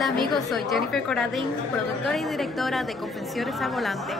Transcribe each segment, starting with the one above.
Hola amigos, soy Jennifer Coradín, productora y directora de Confesiones a Volante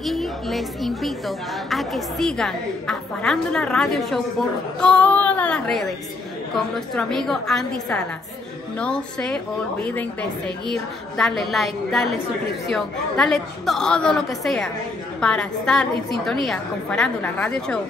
y les invito a que sigan a Farándula Radio Show por todas las redes con nuestro amigo Andy Salas. No se olviden de seguir, darle like, darle suscripción, darle todo lo que sea para estar en sintonía con Farándula Radio Show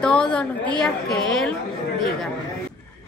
todos los días que él diga.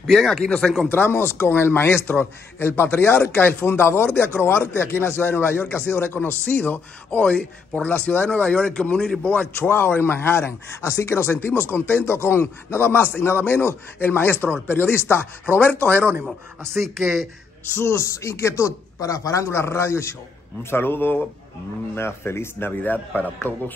Bien, aquí nos encontramos con el maestro, el patriarca, el fundador de Acroarte aquí en la ciudad de Nueva York, que ha sido reconocido hoy por la ciudad de Nueva York, el Community Board Trial en Manhattan. Así que nos sentimos contentos con nada más y nada menos el maestro, el periodista Roberto Jerónimo. Así que sus inquietudes para Farándula Radio Show. Un saludo, una feliz Navidad para todos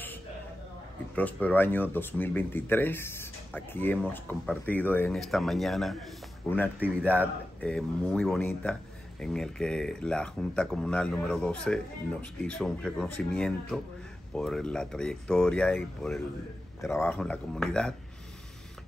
y próspero año 2023 Aquí hemos compartido en esta mañana una actividad eh, muy bonita en el que la Junta Comunal número 12 nos hizo un reconocimiento por la trayectoria y por el trabajo en la comunidad.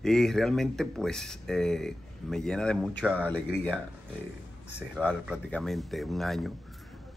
Y realmente pues eh, me llena de mucha alegría eh, cerrar prácticamente un año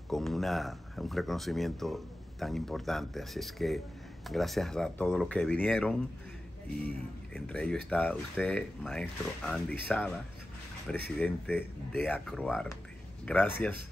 con una, un reconocimiento tan importante. Así es que gracias a todos los que vinieron y entre ellos está usted, maestro Andy Salas, presidente de Acroarte. Gracias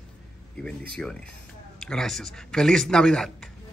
y bendiciones. Gracias. Feliz Navidad.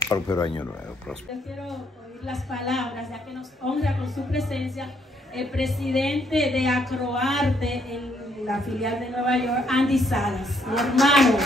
Próspero año nuevo. Próspero. Yo quiero oír las palabras, ya que nos honra con su presencia el presidente de Acroarte en la filial de Nueva York, Andy Salas, mi hermano.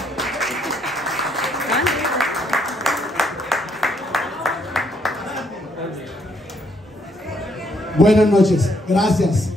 Buenas noches, gracias.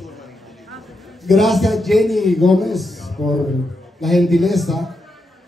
Gracias Jenny Gómez por la gentileza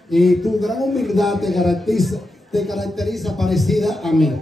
y tu gran humildad te caracteriza, te caracteriza parecida a mí.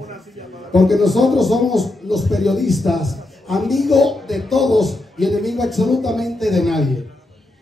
Porque nosotros somos los periodistas, amigos de todos y enemigo absolutamente de nadie.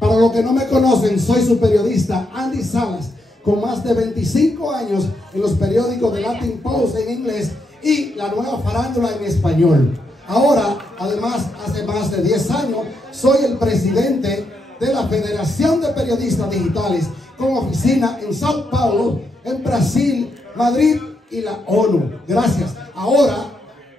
Para los que no me conocen, soy su periodista Andy Salas, con más de 25 años en los periódicos de Latin Post en inglés y la nueva farándula en español. Ahora, además, hace más de 10 años, soy el presidente de la Federación de Periodistas Digitales con oficina en Sao Paulo, en Brasil, Madrid y la ONU. Gracias. Ahora,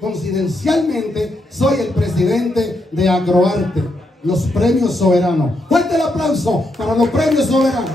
coincidencialmente, soy el presidente de Agroarte, los premios soberanos. Fuerte el aplauso para los premios soberanos.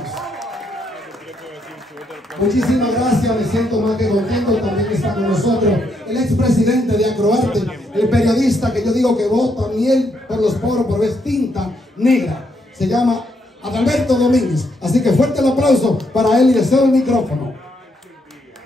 Muchísimas gracias, me siento más que contento. También está con nosotros el expresidente de Acroarte, el periodista que yo digo que vota miel por los poros por es tinta negra. Se llama Adalberto Domínguez. Así que fuerte el aplauso para él y le cedo el micrófono.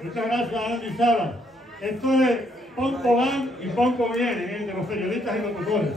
Muchas gracias, Andy Sara. Esto es poco van y poco viene, ¿eh? de los periodistas y locutores.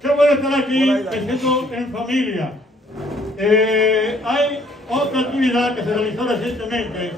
Qué bueno estar aquí, me siento en familia. Eh, hay otra actividad que se realizó recientemente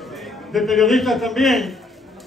de periodistas también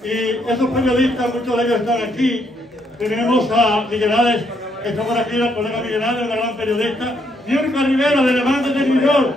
y esos periodistas, muchos de ellos están aquí. Tenemos a Miguel Ades, que está por aquí, la colega Miguel Ades, una gran periodista. Niurka Rivera, de Levante de New York.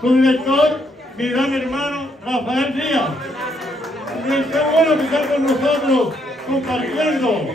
Su director, mi gran hermano, Rafael Díaz. Y qué bueno que están con nosotros compartiendo.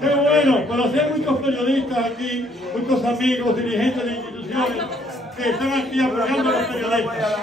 Qué bueno, conocer muchos periodistas aquí, muchos amigos, dirigentes de instituciones que están aquí apoyando a los periodistas.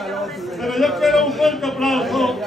Pero yo quiero un fuerte aplauso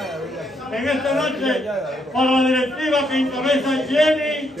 en esta noche para la directiva que encabeza Jenny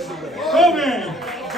Gómez.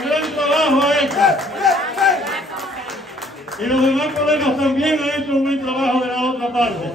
Gran trabajo a esta. Y los demás colegas también han hecho un buen trabajo de la otra parte.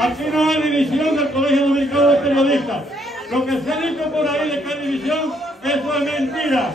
Aquí no hay división del Colegio Dominicano de Periodistas. Lo que se ha dicho por ahí de que hay división, eso es mentira.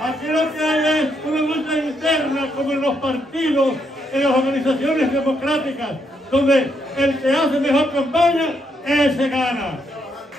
Aquí lo que hay es una lucha interna como en los partidos, en las organizaciones democráticas, donde el que hace mejor campaña, ese gana.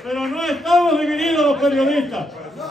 Pero no estamos divididos los periodistas.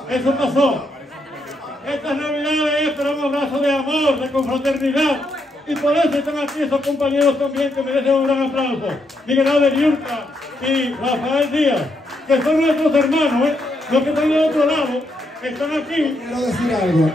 Eso pasó. Estas navidades esperamos brazos de amor, de confraternidad. Y por eso están aquí esos compañeros también que merecen un gran aplauso. Miguel Ángel Yurka y Rafael Díaz, que son nuestros hermanos, ¿eh? los que están del otro lado, están aquí. Quiero decir algo.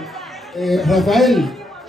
Eh, Rafael,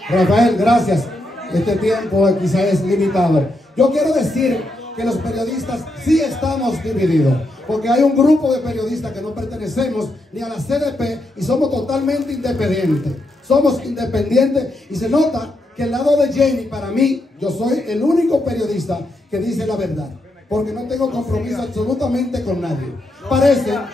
Rafael, gracias. Este tiempo quizás es limitado. Yo quiero decir que los periodistas sí estamos divididos, porque hay un grupo de periodistas que no pertenecemos ni a la CDP y somos totalmente independientes. Somos independientes y se nota que al lado de Jenny, para mí, yo soy el único periodista que dice la verdad. Porque no tengo compromiso absolutamente con nadie. Parece,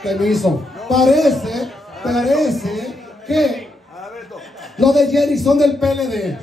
permiso, parece, parece que los de Jenny son del PLD.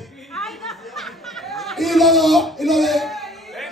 Y lo, y lo de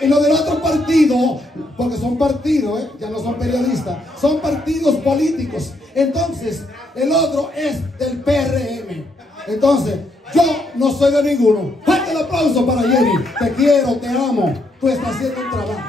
y lo del otro partido, porque son partidos, ¿eh? ya no son periodistas, son partidos políticos. Entonces, el otro es del PRM. Entonces, yo no soy de ninguno. Fuerte el aplauso para Jenny. Te quiero, te amo. Tú estás haciendo un trabajo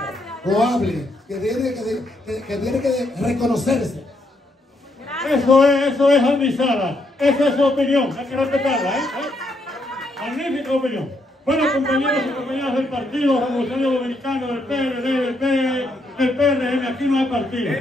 loable que tiene que, reconocerse. Eso es, eso es Andy Esa es su opinión. Hay que respetarla, ¿eh? ¿Eh? Magnífica opinión. Bueno, compañeros y compañeras del Partido Revolucionario Dominicano, del PRD, del, del PRM, aquí no hay partido.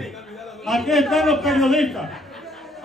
Aquí están los periodistas.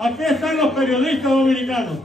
Aquí están los periodistas dominicanos.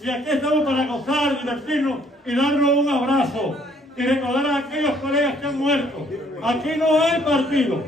Y aquí estamos para gozar, divertirnos y darnos un abrazo y recordar a aquellos colegas que han muerto. Aquí no hay partido.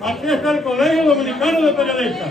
Aquí está el Colegio Dominicano de Periodistas.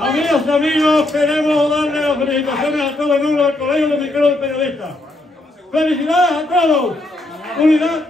Amigos y amigos, queremos darle las felicitaciones a todo el mundo del Colegio Dominicano de Periodistas. ¡Felicidades a todos! Unidad,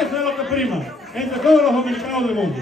eso es lo que prima entre todos los dominicanos del mundo.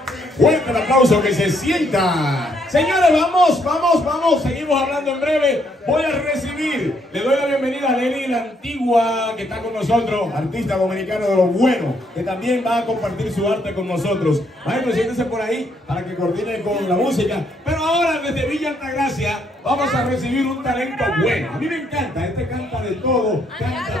Fuerte el aplauso que se sienta. Señores, vamos, vamos, vamos. Seguimos hablando en breve. Voy a recibir, le doy la bienvenida a Lenny, la antigua que está con nosotros, artista dominicano de lo bueno, que también va a compartir su arte con nosotros. Maestro, siéntese por ahí para que coordine con la música. Pero ahora, desde Villa Altagracia, vamos a recibir un talento bueno. A mí me encanta, este canta de todo, canta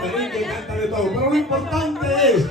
de canta de todo. Pero lo importante es.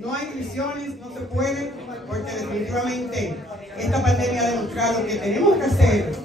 no hay prisiones, no se puede, porque definitivamente esta demostrado que tenemos que hacer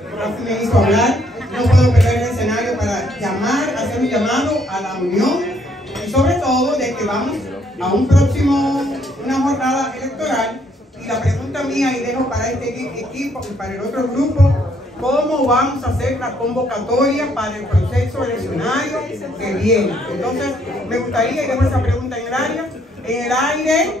dejo esa pregunta en el área, en el aire,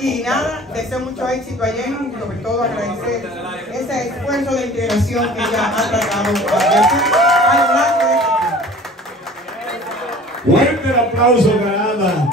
y nada, deseo mucho éxito a Jenny sobre todo agradecer ese esfuerzo de integración que ella ha tratado Fuerte el aplauso, caramba.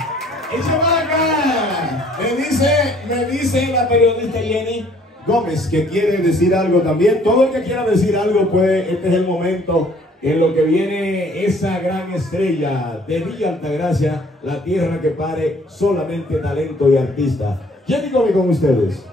Echa para acá. Me dice, me dice la periodista Jenny Gómez que quiere decir algo también. Todo el que quiera decir algo, pues este es el momento en lo que viene esa gran estrella de Villa Altagracia, la tierra que pare solamente talento y artista. Jenny Gómez con ustedes.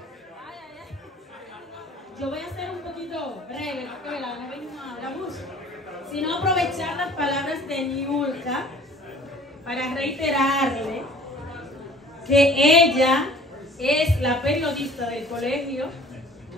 Yo voy a ser un poquito breve, la no vengo a hablar mucho, sino aprovechar las palabras de Niulka para reiterarle que ella es la periodista del colegio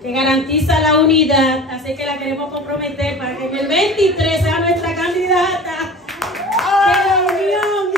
que garantiza la unidad, así que la queremos comprometer para que en el 23 sea nuestra candidata. ¡Que la unión!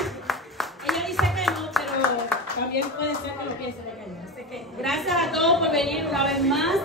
Ella dice que no, pero también puede ser que lo piense de que Así que gracias a todos por venir una vez más.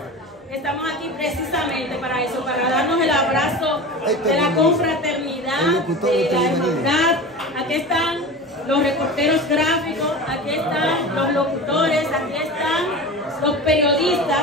Estamos aquí precisamente para eso, para darnos el abrazo de la confraternidad, de la hermandad. Aquí están los reporteros gráficos, aquí están los locutores, aquí están los periodistas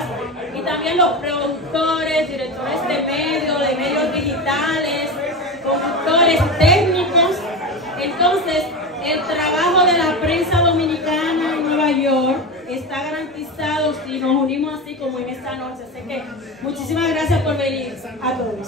también los productores, directores de medios, de medios digitales, conductores técnicos. Entonces, el trabajo de la prensa dominicana en Nueva York está garantizado si nos unimos así como en esta noche. Así que muchísimas gracias por venir a todos.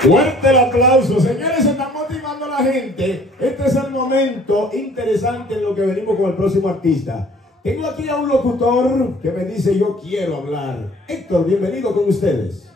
Fuerte el aplauso. Señores, se está motivando la gente. Este es el momento interesante en lo que venimos con el próximo artista. Tengo aquí a un locutor que me dice yo quiero hablar. Héctor, bienvenido con ustedes.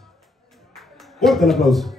Fuerte el aplauso.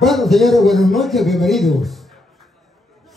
Bueno, señores, buenas noches, bienvenidos.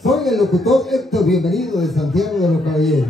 Soy el locutor Héctor, bienvenido de Santiago de los Caballeros.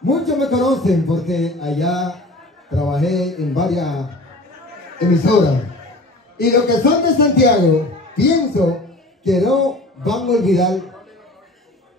Muchos me conocen porque allá trabajé en varias emisoras. Y los que son de Santiago, pienso que no van a olvidar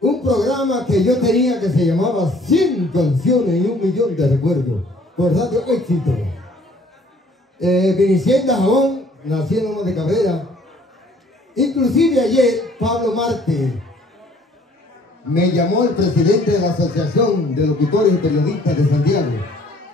un programa que yo tenía que se llamaba 100 canciones y un millón de recuerdos por Radio Éxito. Eh, Vinicienda Jabón, nací en de Cabrera. Inclusive ayer, Pablo Marte, me llamó el presidente de la Asociación de Locutores y Periodistas de Santiago.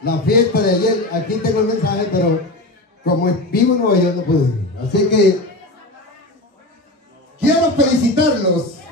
La fiesta de ayer, aquí tengo el mensaje, pero como vivo en Nueva York no puedo ir. Así que quiero felicitarlos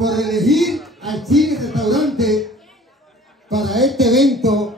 por elegir a Chile Restaurante para este evento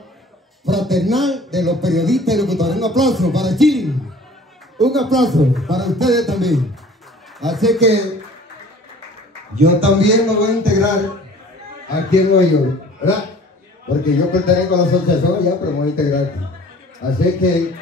fraternal de los periodistas y locutores. Un aplauso para Chile. Un aplauso para ustedes también. Así que yo también me voy a integrar aquí en Nueva York, ¿verdad? Porque yo pertenezco a la asociación allá, pero me voy a integrar. Así que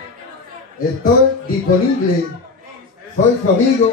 estoy disponible, soy su amigo,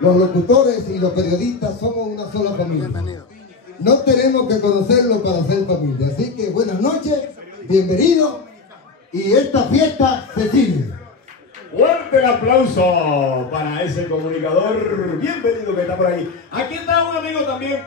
los locutores y los periodistas somos una sola familia. No tenemos que conocerlo para ser familia. Así que buenas noches, bienvenido y esta fiesta se sigue. Fuerte el aplauso para ese comunicador bienvenido que está por ahí. Aquí está un amigo también,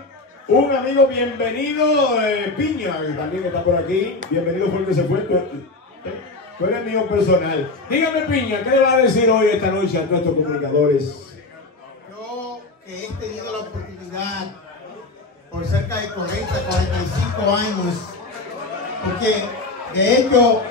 un amigo bienvenido, eh, Piña, que también está por aquí. Bienvenido porque se fue. Tú, eres mío personal. Dígame, Piña, ¿qué le va a decir hoy, esta noche, a estos comunicadores? Que he tenido la oportunidad por cerca de 40, 45 años, porque de hecho,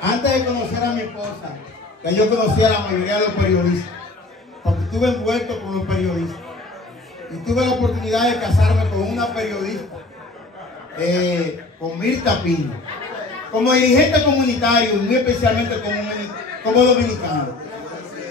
antes de conocer a mi esposa, que yo conocía a la mayoría de los periodistas, porque estuve envuelto con los periodistas. Y tuve la oportunidad de casarme con una periodista, eh, con Mirta Pino, como dirigente comunitario, muy especialmente como, como dominicano.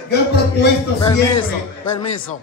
Yo he propuesto Permiso, siempre... permiso.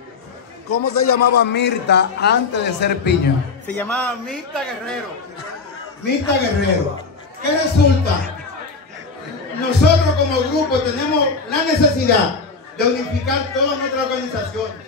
¿Cómo se llamaba Mirta antes de ser Piña? Se llamaba Mirta Guerrero. Mirta Guerrero. ¿Qué resulta? Nosotros como grupo tenemos la necesidad de unificar todas nuestras organizaciones.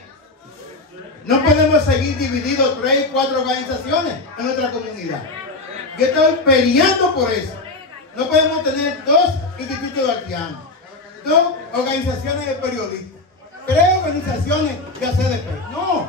No podemos seguir divididos tres, cuatro organizaciones en nuestra comunidad. Yo estoy peleando por eso. No podemos tener dos institutos de arteanos, dos organizaciones de periodistas, tres organizaciones de ACDP. No,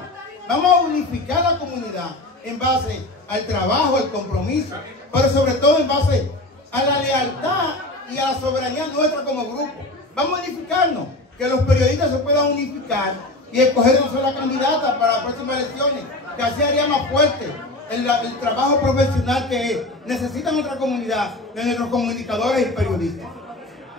vamos a unificar la comunidad en base al trabajo, al compromiso, pero sobre todo en base a la lealtad y a la soberanía nuestra como grupo. Vamos a unificarnos, que los periodistas se puedan unificar y escoger una sola candidata para las próximas elecciones, que así haría más fuerte el, el trabajo profesional que necesita nuestra comunidad, de nuestros comunicadores y periodistas.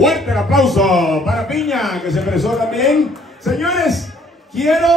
Fuerte el aplauso para Piña, que se expresó también. Señores, quiero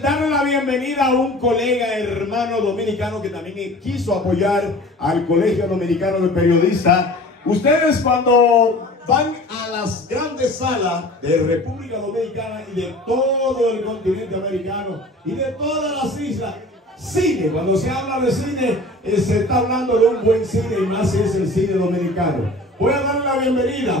darle la bienvenida a un colega, hermano dominicano que también quiso apoyar al Colegio Dominicano de Periodistas. Ustedes cuando van a las grandes salas de República Dominicana y de todo el continente americano y de todas las islas, cine, cuando se habla de cine, eh, se está hablando de un buen cine y más es el cine dominicano. Voy a darle la bienvenida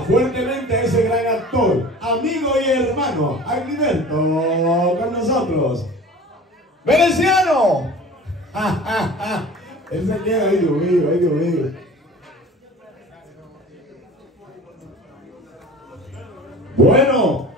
fuertemente a ese gran actor, amigo y hermano, Aguilberto, con nosotros. ¡Veneciano! Él se queda, ay Dios mío, ay. Bueno,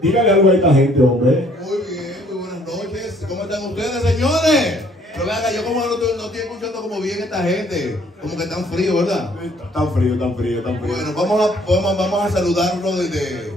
dígale algo a esta gente, hombre. Muy bien, muy buenas noches. ¿Cómo están ustedes, señores? Pero vean, yo como no estoy, no estoy escuchando como bien esta gente. Como que están frío, ¿verdad? Tan frío, tan frío, tan frío. Bueno, vamos a, vamos, vamos a saludarlo desde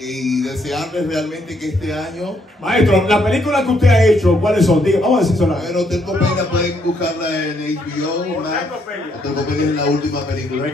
y desearles realmente que este año. Maestro, las películas que usted ha hecho, ¿cuáles son? Diga, vamos a decir sola. Bueno, Hotel Copelia pueden buscarla en HBO. Max. Hotel Copelia es la última película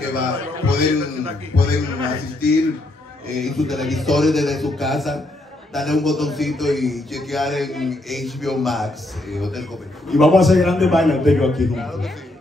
que va. Pueden, pueden asistir eh, en sus televisores desde su casa. Darle un botoncito y chequear en HBO Max, eh, Hotel Copelia. Y vamos a hacer grandes bailes yo aquí.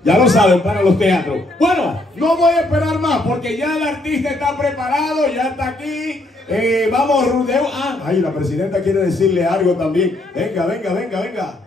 Ya lo saben, para los teatros. Bueno, no voy a esperar más porque ya el artista está preparado, ya está aquí. Eh, vamos, Rudeo. Ah, ahí la presidenta quiere decirle algo también. Venga, venga, venga, venga.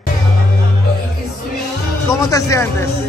¿Cómo te sientes?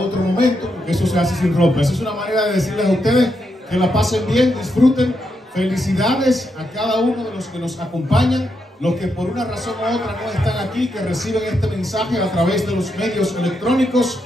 Para otro momento, porque eso se hace sin ropa. Esa es una manera de decirles a ustedes que la pasen bien, disfruten. Felicidades a cada uno de los que nos acompañan, los que por una razón u otra no están aquí, que reciben este mensaje a través de los medios electrónicos.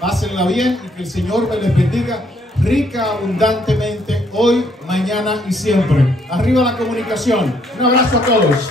pásenla bien y que el Señor me les bendiga rica, abundantemente, hoy, mañana y siempre. Arriba la comunicación. Un abrazo a todos.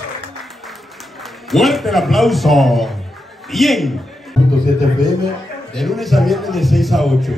Fuerte el aplauso. Bien. 7 FM, de lunes a viernes de 6 a 8.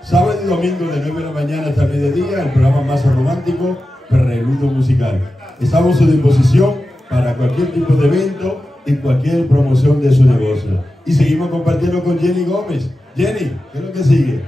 Sábado y domingo de 9 de la mañana hasta mediodía, el programa más romántico, Preludio Musical. Estamos a su disposición para cualquier tipo de evento y cualquier promoción de su negocio. Y seguimos compartiendo con Jenny Gómez. Jenny, ¿qué es lo que sigue?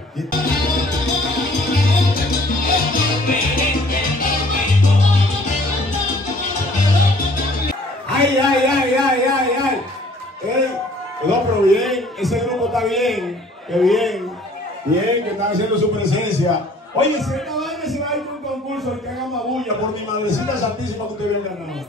Están haciendo su presencia. Oye, si esta vaina se va a ir por un concurso, el que haga más bulla por mi madrecita santísima que usted viene ganando.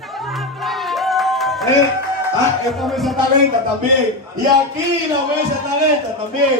Eh, ah, esta mesa está lenta también. Y aquí la mesa está lenta también.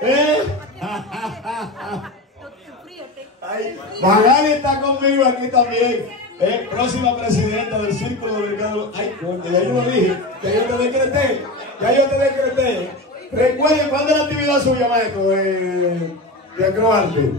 Eh. Magali está conmigo aquí también. Eh, próxima presidenta del Círculo Dominicano. Ay, coño, ya yo lo dije. Ya yo te decreté. Ya yo te decreté. Recuerden, ¿cuándo es la actividad suya, maestro? De, de acroarte.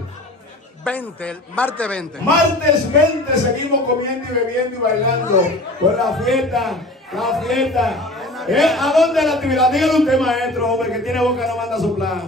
20, el martes 20. Martes 20 seguimos comiendo y bebiendo y bailando. Con la fiesta, la fiesta. Eh, ¿A dónde es la actividad? Dígale usted, maestro, hombre, que tiene boca no manda a soplar.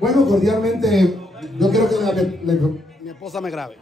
Bueno, cordialmente, yo quiero que la- Mi esposa me grabe.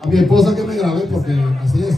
a mi esposa que me grabe, porque así es.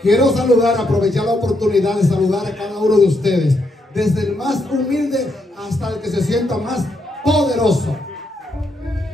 Quiero saludar, aprovechar la oportunidad de saludar a cada uno de ustedes, desde el más humilde hasta el que se sienta más poderoso.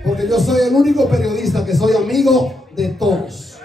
Porque yo soy el único periodista que soy amigo de todos.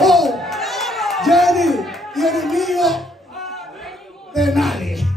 ¡Oh! Jenny y enemigo de nadie.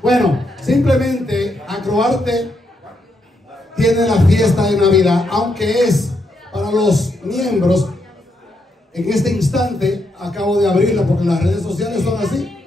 Bueno, simplemente Acroarte tiene la fiesta de Navidad, aunque es para los miembros. En este instante acabo de abrirla porque las redes sociales son así.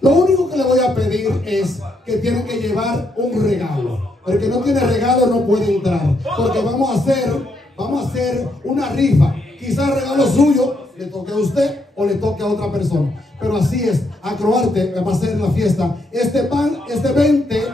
Lo único que le voy a pedir es que tienen que llevar un regalo. El que no tiene regalo no puede entrar. Porque vamos a hacer, vamos a hacer una rifa. Quizás regalo suyo le toque a usted o le toque a otra persona. Pero así es. Acroarte va a ser la fiesta. Este pan, este 20,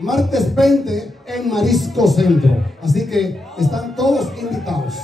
martes 20 en Marisco Centro. Así que están todos invitados.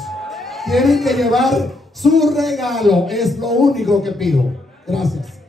Tienen que llevar su regalo. Es lo único que pido. Gracias.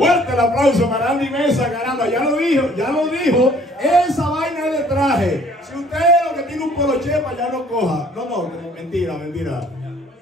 Fuerte el aplauso para Andy Mesa, caramba, ya lo dijo, ya lo dijo. Esa vaina es de traje. Si usted es lo que tiene un polo chepa, ya no coja. No, no, mentira, mentira.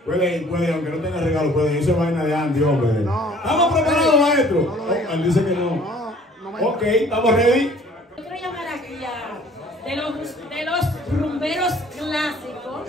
Puede ir, puede ir, aunque no tenga regalo, puede ir. Eso es vaina de Andy, hombre. ¿Estamos preparados, maestro? Oh, él dice que no. Ok, ¿estamos ready? Yo quiero llamar aquí a de los, de los rumberos clásicos,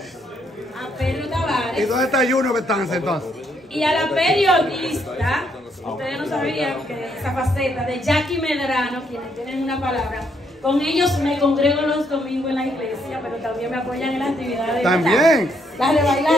a Pedro ¿Y Tavares dónde está Junior Betances entonces? y a la periodista, ustedes no sabían que esa faceta de Jackie Medrano, quienes tienen una palabra, con ellos me congrego los domingos en la iglesia, pero también me apoyan en las actividades. También. Dale, bailar.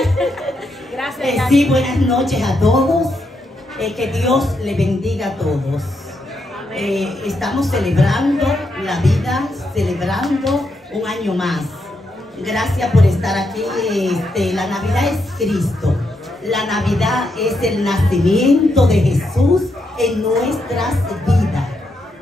Gracias, Eh, sí, buenas noches a todos. Eh, que Dios le bendiga a todos. Eh, estamos celebrando la vida, celebrando un año más. Gracias por estar aquí. Este, la Navidad es Cristo. La Navidad es el nacimiento de Jesús en nuestras vidas.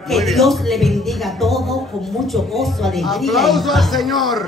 Que. Dios le bendiga a todos con mucho gozo, alegría. y Aplauso al Señor.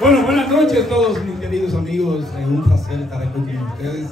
Bueno, buenas noches a todos mis queridos amigos. Es un placer estar aquí con ustedes.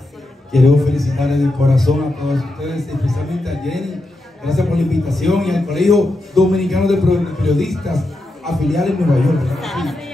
Quiero felicitar de corazón a todos ustedes, especialmente a Jenny. Gracias por la invitación y al Colegio Dominicano de Periodistas afiliado en Nueva York.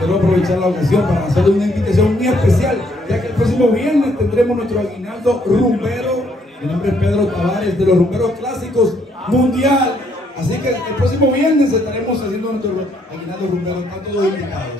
Quiero aprovechar la ocasión para hacerle una invitación muy especial, ya que el próximo viernes tendremos nuestro aguinaldo rumbero. Mi nombre es Pedro Tavares de los rumberos clásicos mundial. Así que el próximo viernes estaremos haciendo nuestro aguinaldo rumbero. Están todos invitados.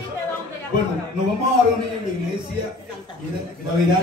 Bueno, nos vamos a reunir en la iglesia de Navidad,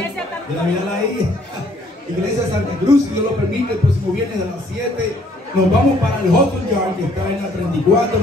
de Navidad ahí, iglesia Santa Cruz, si Dios lo permite, el próximo viernes a las 7. Nos vamos para el Hudson Yard, que está en la 34,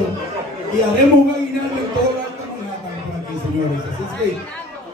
y haremos un aguinaldo en todo el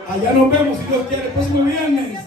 allá nos vemos, si Dios quiere, el próximo viernes.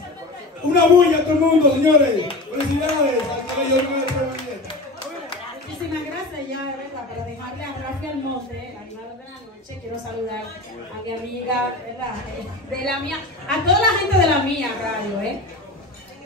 Una bulla a todo el mundo, señores. Felicidades Muchísimas gracias ya, verdad, para dejarle a Rafi Almonte, animador de la noche, quiero saludar a mi amiga, ¿verdad? De la mía, a toda la gente de la mía radio, ¿eh?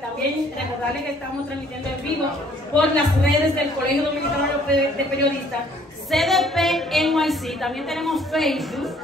También recordarles que estamos transmitiendo en vivo por las redes del Colegio Dominicano de Periodistas, CDP NYC. También tenemos Facebook,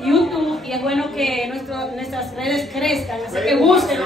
YouTube y es bueno que nuestro, nuestras redes crezcan. Así que busquen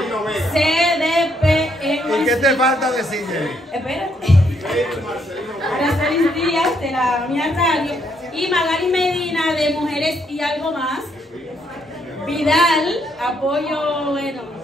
CDP NYC. ¿Y qué te falta decir? Espérate. Araceli Díaz de la Mía Radio y Magali Medina de Mujeres y Algo Más. Vidal, apoyo, bueno,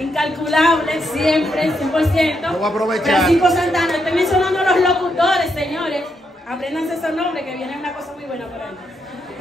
incalculable, siempre, 100%. Lo voy a aprovechar. Francisco Santana, estoy mencionando a los locutores, señores. Apréndanse esos nombres que viene una cosa muy buena por ahí.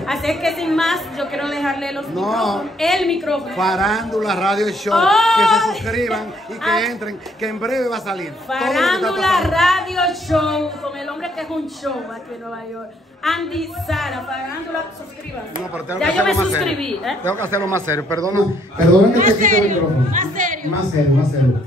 Así es que sin más, yo quiero dejarle los No. micrófonos, el micrófono. Farándula Radio Show. ¡Oh! Que se suscriban y que Ah. entren, que en breve va a salir. Farándula. Radio Show con el hombre que es un show aquí en Nueva York. Andy Sara, Farándula, suscríbanse. No, pero tengo ya que yo me más suscribí, serio. ¿eh? Tengo que hacerlo más serio, perdona. Perdona que Más te quite el serio, micrófono. más serio. Más serio, más serio.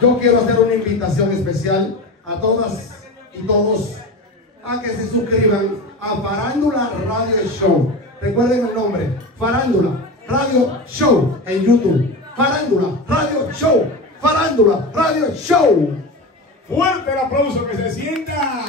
Yo quiero hacer una invitación especial a todas y todos a que se suscriban a Farándula Radio Show. Recuerden el nombre, Farándula Radio Show en YouTube. Farándula Radio Show. Farándula Radio Show. Fuerte el aplauso que se sienta.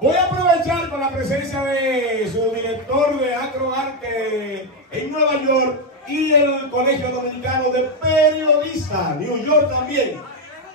Voy a aprovechar con la presencia de su director de Acroarte en Nueva York y el Colegio Dominicano de Periodistas, New York también.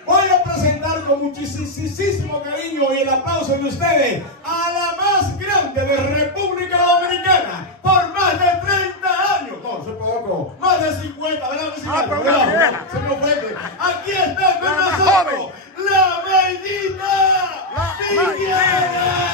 Voy a presentar con muchísimo cariño y el aplauso de ustedes a la más grande de República Dominicana por más de 30 años. No, soy poco, más de 50, ¿verdad? que sí? Ah, vieja. se me ofende. Aquí está con nosotros la bendita Viviana.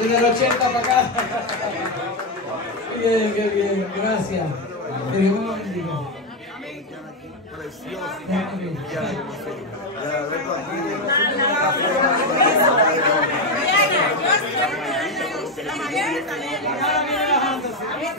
Desde el 80 para acá. Bien, qué bien, gracias. Que Dios me lo bendiga.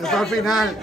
Eso al final.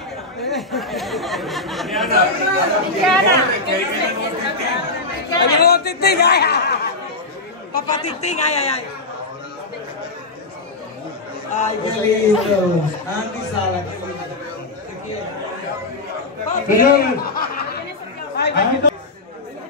Papá Tintín, ay, ay, ay. Ay, qué lindo. Andy Sala, qué lindo. Te quiero. Señores,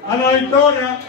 a la victoria,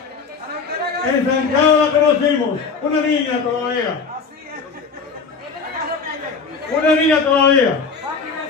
en Santiago la conocimos, una niña todavía. Una niña todavía.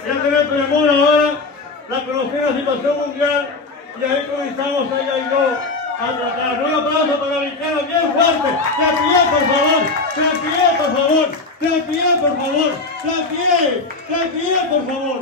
Ya tenemos temor ahora, la conocí en la situación mundial y ahí comenzamos ella y yo a tratar. Un aplauso para la victoria bien fuerte. Pie, por favor. Pie, por favor. Pie, por favor. De pie, por favor.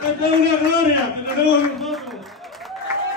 Esta es una gloria que tenemos nosotros.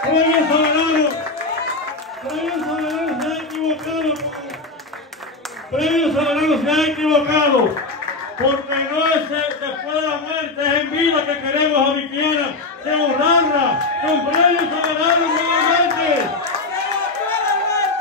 Premio Soberano. Premio Soberano se ha equivocado. Premio Soberano se ha equivocado. Porque no es después de la muerte, es en vida que queremos a Viviana, de honrarla con Premio Soberano nuevamente.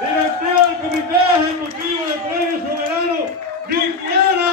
Directiva del Comité Ejecutivo de Premio Soberano, Viviana.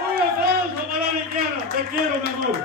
Un aplauso para Viviana. Te quiero, mi amor.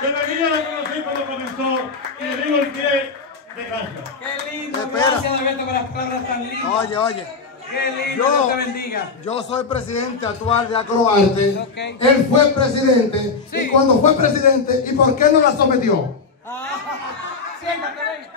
Que la niña la conocí cuando comenzó y le digo el pie de casa. Qué lindo, Espera. gracias Alberto por las palabras tan lindas. Oye, oye. Qué lindo, Yo, Dios te bendiga. yo soy presidente actual de Acroarte. Él fue presidente Sí. y cuando fue presidente, ¿y por qué no la sometió? Ah, siéntate, ven.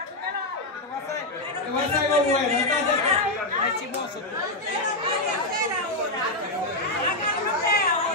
Te voy a hacer- algo bueno. Chimoso.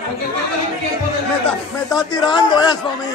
Porque tiempo del Me está, me está tirando eso a mí.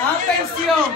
Atención,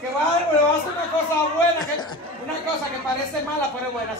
que va a, le voy a hacer una cosa buena, que, una cosa que parece mala, pero es buena.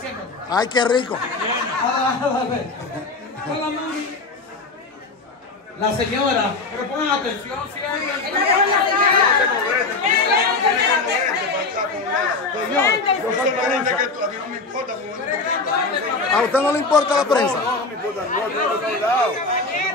Ay, qué rico. La señora, pero pongan atención siempre. Yo soy prensa. ¿A usted no le importa la prensa?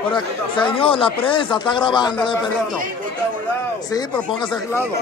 Pero, señor, la prensa está grabando, le permito. Sí, pero póngase al lado.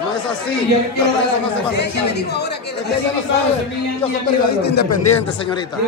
No es así. La prensa no se va a sentir. Es que ella no sabe. Yo soy periodista independiente, señorita.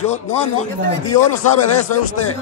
Yo, no, no, Dios no sabe de eso, es usted.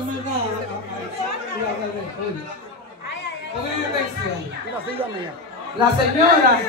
La silla mía. La señora.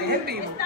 Es el primo.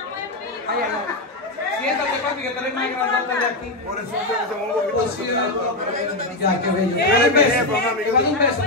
Ay, ay, ay. Siéntate, papi, que tú eres más grandote de aquí. Por eso Lo siento. Ya, qué bello. Dale un beso. Dale un beso.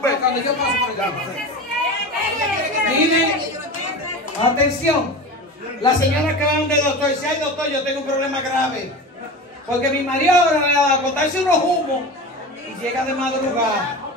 Cuando yo paso por allá. Miren, atención. La señora que va donde el doctor, si hay doctor, yo tengo un problema grave. Porque mi marido ahora le va a contarse unos humos y llega de madrugada.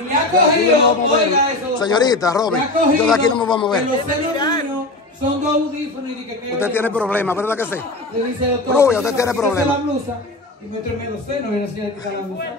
Y me ha cogido, oiga eso. doctor. Señorita, cogido yo de aquí no me voy a mover. que los senos míos son dos audífonos y dije que Usted tiene problemas, ¿verdad que sí? Le dice doctor. Rubia, usted tiene problemas. la blusa y me tremendo seno y la señora quita la blusa.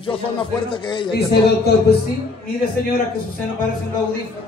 Yo soy más fuerte que ella. Dice el doctor, pues sí, mire señora que su seno parece un audífono.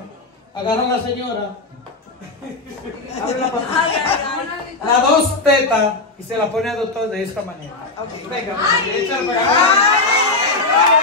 Agarra a la señora, abre la patita, las dos tetas y se la pone al doctor de esta manera. Ok, Venga, échale para acá.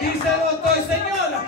Dice el doctor, señora.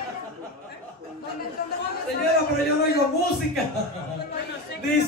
Señora, pero yo no oigo música. Dice, y enchúflelo abajo. Ay, me puso nervioso, qué malo. Él no sabía lo que yo iba a hacer. Qué lindo, te amo, tú sabes. Te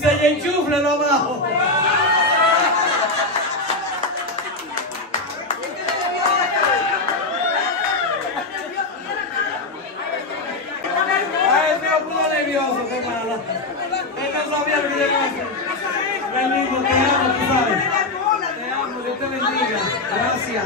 amo, Dios te bendiga. Gracias,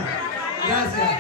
gracias.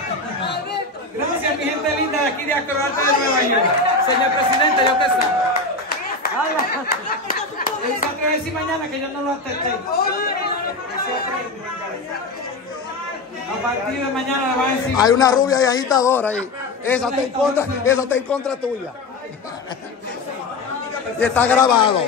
Gracias, mi gente linda de aquí de Acroarte de Nueva York. Señor presidente, yo te sabe. Él se atreve a decir mañana que yo no lo acepté. A partir de mañana le va a decir. Hay una rubia y agitadora ahí. Esa está en contra, esa está en contra tuya. Y está grabado.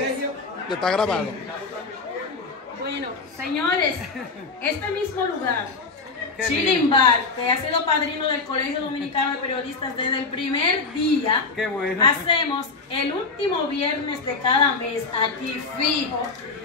Y está grabado. Bueno, señores, este mismo lugar, Chilling Bar, que ha sido padrino del Colegio Dominicano de Periodistas desde el primer día, Qué bueno. hacemos el último viernes de cada mes aquí fijo,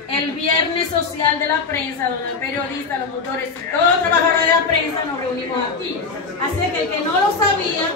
el viernes social de la prensa, donde periodistas, locutores y todos los trabajadores de la prensa nos reunimos aquí. Así que el que no lo sabía,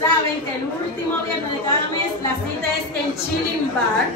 saben que el último viernes de cada mes la cita es en Chilling Bar,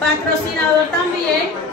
patrocinador también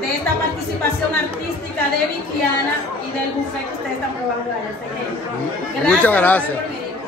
de esta participación artística de Vikiana y del buffet que ustedes están probando allá. Que, Muchas gracias.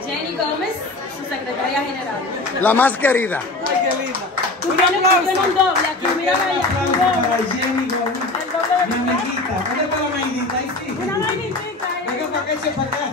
Jenny Gómez, su secretaria general. La más querida. Ay, qué linda. Tú Un tienes, un doble aquí, mira Un allá. para. Jenny Gómez. El doble de Mi amiguita. ¿Dónde está la amiguita? Ahí sí. Una magnifica, eh. Venga para acá, eche para acá.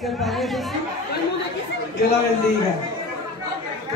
¿Se parece así? Todo el mundo aquí se- Dios la bendiga.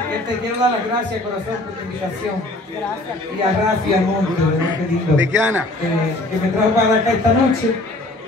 Que te quiero dar las gracias, corazón, por tu invitación. Gracias. Y a Rafi de verdad lindo. Vikiana. Eh, que me trajo para acá esta noche.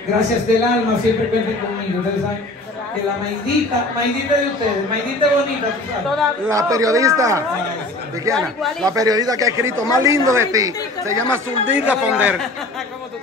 Gracias del alma, siempre cuenten conmigo. Ustedes saben que la Maidita, Maidita de ustedes, Maidita bonita, tú sabes. La periodista. Vikiana. La periodista que ha escrito más lindo de ti. Se llama Zulnilda Fonder. ¿Cómo tú?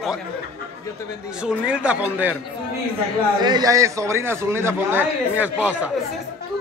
Dios te bendiga. Zulnilda Fonder. Claro. Ella es sobrina de Zulnilda Fonder, mi es esposa.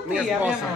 Mi esposa.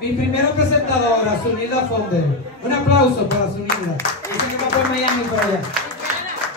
Mi primera presentadora, Sunilda Fonder. Un aplauso para Sunilda. Dice que va por Miami por allá.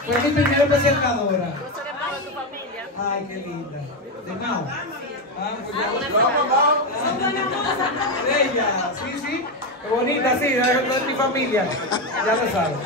Fue mi primera presentadora. Ay, qué linda. De Mao. Ah, pues ya- Ella, sí, sí. Qué bonita, sí, de de mi familia. Ya lo sabes.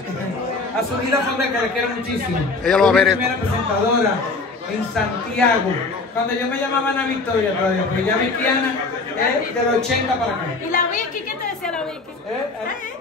A Sunilda Fonder, que le quiero muchísimo. Ella lo va a Fue ver mi primera presentadora en Santiago. Cuando yo me llamaba Ana Victoria todavía, porque ya Vikiana es del 80 para acá. ¿Y la Vicky? ¿Qué te decía la Vicky? ¿Eh?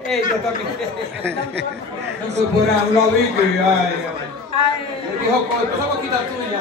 Eh, Ella también. No fue por hablar Vicky, ay, ay. Dijo, "Coge, esa boquita tuya.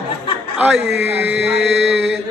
Ay.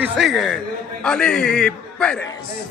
Y sigue. Ali Pérez.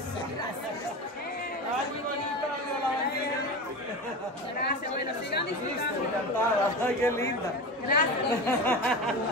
gracias. Bueno, sigan disfrutando. Ay, qué linda. Gracias.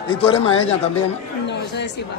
Y tú eres maella también. No, eso es Simba.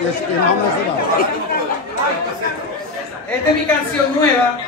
Y es- menos igual. Esta es mi canción nueva.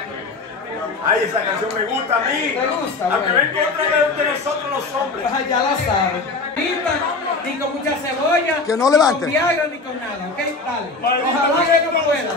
Ay, esa canción me gusta a mí. ¿Te gusta? Aunque Bueno. venga otra de, de nosotros los hombres. Ah, ya la sabes. Linda, ni con mucha cebolla. Que no ni levante. con Viagra ni con nada, ¿ok? Dale. Ojalá que no puedas.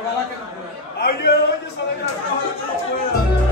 Ojalá que no puedas. Oye, oye, esa desgracia, ojalá que no pueda.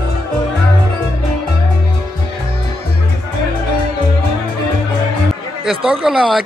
Estoy con la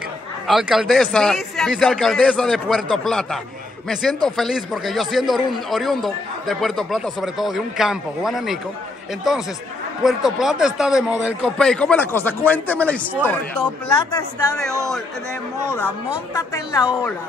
alcaldesa, vicealcaldesa de Puerto Plata. Me siento feliz porque yo siendo oriundo de Puerto Plata, sobre todo de un campo, Guananico, entonces Puerto Plata está de moda, el copey. ¿Cómo es la cosa? Cuénteme la historia. Puerto Plata está de, de moda, montate en la ola.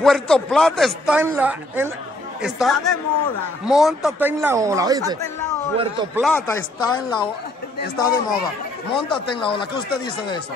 Puerto Plata está en la... en- está, Está de moda. Móntate en la ola, ola. Puerto Plata está en la está de moda. Móntate en la ola. ¿Qué usted dice de eso?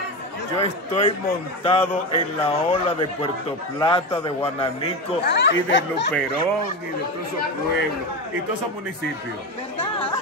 Yo estoy montado en la ola de Puerto Plata, de Guananico y de Luperón y de todos esos pueblos y todos esos municipios.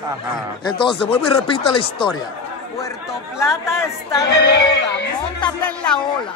Ajá. Entonces, vuelvo y repita la historia. Puerto Plata está de moda, montate en la ola.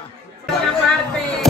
Una parte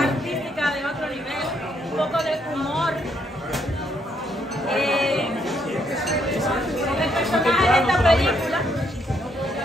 artística de otro nivel, un poco de humor. Eh, con el personaje de esta película, o por lo menos.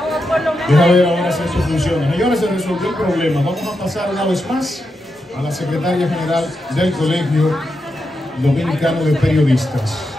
Deja ver ahora si eso funciona. Señores, se resolvió el problema. Vamos a pasar una vez más a la secretaria general del Colegio Dominicano de Periodistas.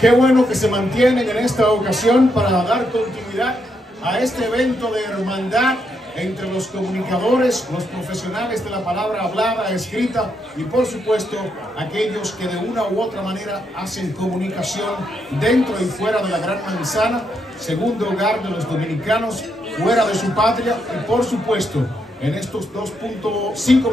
Qué bueno que se mantienen en esta ocasión para dar continuidad a este evento de hermandad entre los comunicadores, los profesionales de la palabra hablada, escrita y por supuesto aquellos que de una u otra manera hacen comunicación dentro y fuera de la Gran Manzana, segundo hogar de los dominicanos, fuera de su patria y por supuesto en estos 2.5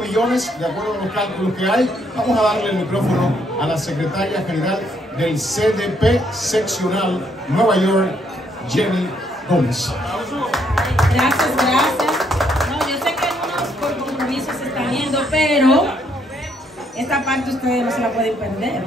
millones, de acuerdo a los cálculos que hay, vamos a darle el micrófono a la secretaria general del CDP seccional Nueva York, Jenny Gómez. Gracias, gracias. No, yo sé que algunos por compromiso se están yendo, pero esta parte ustedes no se la pueden perder.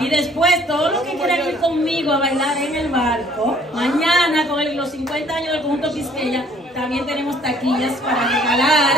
Y después, todos los que quieran ir conmigo a bailar en el barco, mañana con el- los 50 años del conjunto Quisqueya, también tenemos taquillas para regalar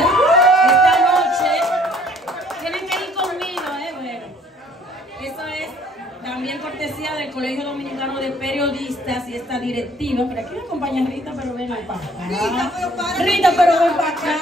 esta noche. Tienen que ir conmigo, ¿eh? Bueno, eso es también cortesía del Colegio Dominicano de Periodistas y esta directiva. Pero aquí me acompaña Rita, pero ven para acá. Rita, pero ven para acá.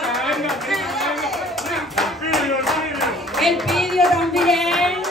El pidió también.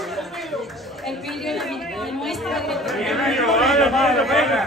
El pidió.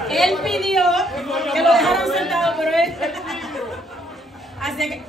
Él pidió que lo dejaran sentado, pero él. Así que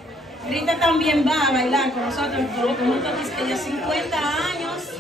Rita también va a bailar con nosotros con el conjunto Quisqueya 50 años.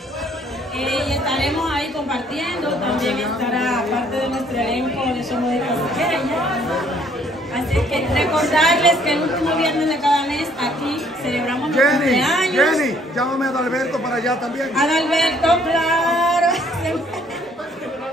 Eh, y estaremos ahí compartiendo. También estará parte de nuestro elenco de Somos de Quisqueya. Así que recordarles que el último viernes de cada mes aquí celebramos nuestro Jenny, cumpleaños. Jenny, llámame a Adalberto para allá también. Adalberto, claro.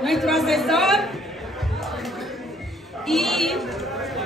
Nuestro asesor. Y,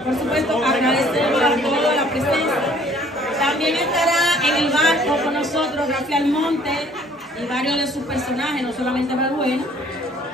por supuesto, agradecemos a todos la presencia. También estará en el barco con nosotros Rafi Almonte y varios de sus personajes, no solamente Balbuena.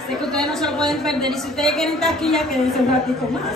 Sé que ustedes no se lo pueden perder y si ustedes quieren taquilla, quédense un ratito más.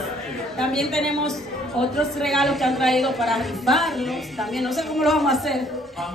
También tenemos otros regalos que han traído para rifarlos. También no sé cómo lo vamos a hacer.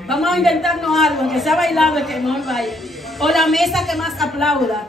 Vamos a inventarnos algo, que sea bailado y que no baile. O la mesa que más aplauda.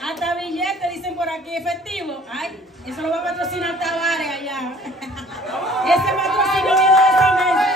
Hasta billete dicen por aquí, efectivo. Ay, eso lo va a patrocinar Tavares allá. Ese patrocinio de esa mesa.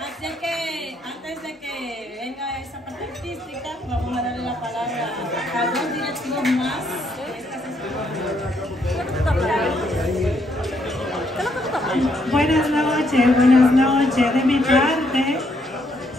Así que antes de que venga esa parte artística, vamos a darle la palabra a dos directivos más de Buenas noches, buenas noches. De mi parte,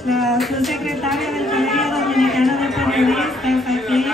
la subsecretaria del Colegio Dominicano de Periodistas aquí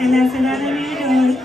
en la ciudad de New York.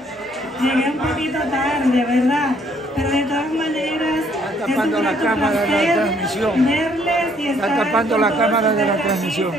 Llegué un poquito tarde, ¿verdad? Pero de todas maneras, es un tapando la grato cámara de la placer transmisión. verles y Está estar tapando con la cámara de la transmisión.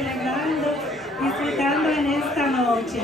disfrutando en esta noche.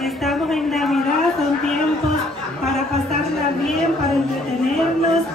Estamos en Navidad, son tiempos para pasarla bien, para entretenernos,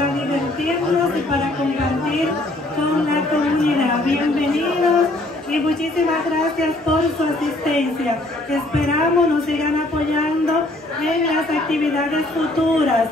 para divertirnos y para compartir con la comunidad. Bienvenidos y muchísimas gracias por su asistencia. Esperamos nos sigan apoyando en las actividades futuras.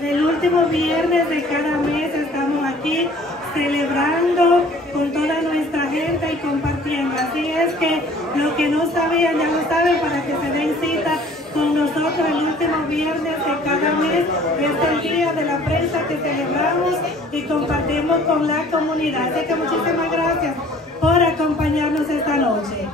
El último viernes de cada mes estamos aquí celebrando con toda nuestra gente y compartiendo. Así es que lo que no sabían ya lo saben para que se den cita con nosotros el último viernes de cada mes. Es el día de la prensa que celebramos y compartimos con la comunidad. Así que muchísimas gracias por acompañarnos esta noche.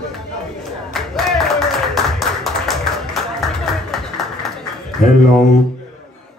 Hello.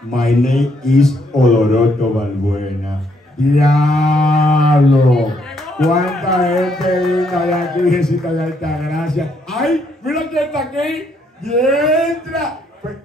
My name is Odoroto Balbuena. ¡Diablo! ¿Cuánta gente linda hay aquí, Jesita de Altagracia? ¡Ay! ¡Mira quién está aquí! ¡Entra! Pues,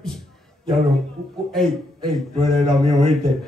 Ya lo. uh, ¡Ey! ¡Ey! Tú eres la mío, ¿viste?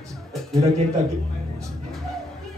Mira quién está aquí.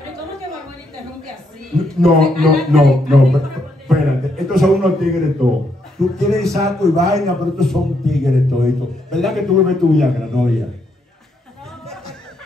Pero ¿cómo que Barbona interrumpe así? No, no, no, no. Espérate. Estos son unos tigres todos. Tú tienes saco y vaina, pero estos son tigres toditos. ¿Verdad que tú bebes tu Viagra? No, ya.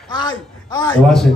Ay, ay. ¿Qué va a hacer?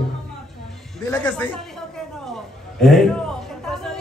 Dile que sí. ¿Eh?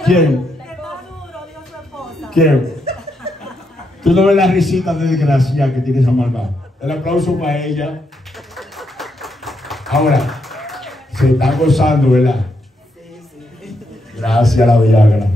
¿Quién? ¿Quién? Tú no ves la risita de desgracia que tiene esa malvada. El aplauso para ella. Ahora, se está gozando, ¿verdad? Gracias a la Viagra.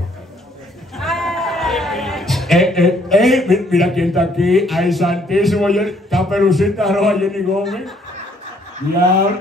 Eh, eh, eh, mi- mira quién está aquí. Ay, santísimo. Caperucita Roja, Jenny Gómez.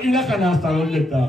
¿Y la canasta dónde está?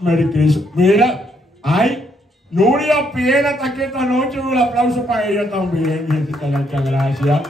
Mary Chris. Mira, ay, Nuria Piera está aquí esta noche. Un aplauso para ella también. Muchas gracias.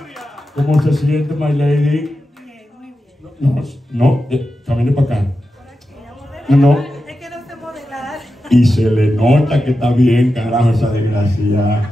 ¿Cómo se siente, my lady? No, no, eh, camine para acá. No, no. Y se le nota que está bien, carajo, esa desgracia.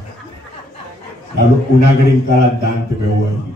Claro, Una gringa andante, me voy.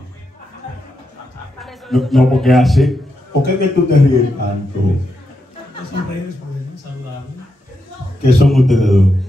No, no, porque así. ¿Por qué es que tú te ríes tanto? ¿Qué son ustedes dos?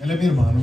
Él es mi hermano.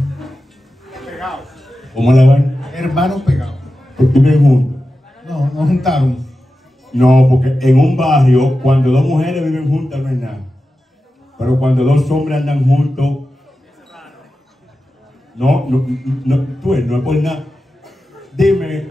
¿Cómo la van? Hermano pegado. Pues viven juntos. No, nos juntaron. No, porque en un barrio, cuando dos mujeres viven juntas, no es nada. Pero cuando dos hombres andan juntos, no, no, no, tú ves, no es por nada. Dime,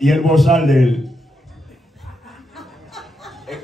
y el bozal de él.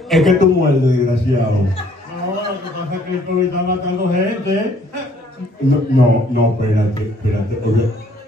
Es que tú muerdes, desgraciado. No, lo que pasa es que el está matando gente. No, no, no, espérate, espérate.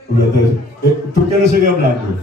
olvídate. Eh, ¿Tú quieres seguir hablando?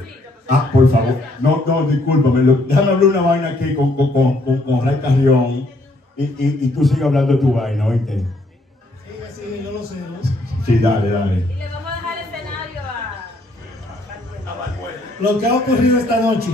Ah, por favor. No, no, discúlpame. lo- Déjame hablar una vaina aquí con, con, con, con, con Ray Carrión y, y, y tú sigues hablando tu vaina, ¿oíste? Sí, sí, yo lo sé. Sí, dale, dale. Le vamos a dejar el escenario a... Lo que ha ocurrido esta noche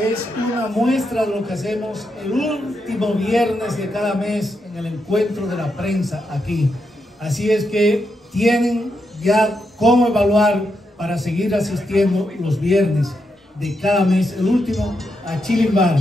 es una muestra de lo que hacemos el último viernes de cada mes en el encuentro de la prensa aquí. Así es que tienen ya cómo evaluar para seguir asistiendo los viernes de cada mes, el último a Chilling Bar,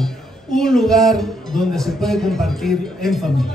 un lugar donde se puede compartir en familia.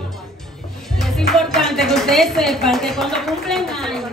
Es importante que ustedes sepan que cuando cumplen años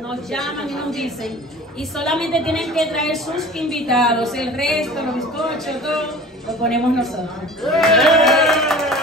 nos llaman y nos dicen y solamente tienen que traer sus invitados, el resto, los bizcochos, todo, lo ponemos nosotros.